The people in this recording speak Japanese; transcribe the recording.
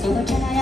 そのキャラ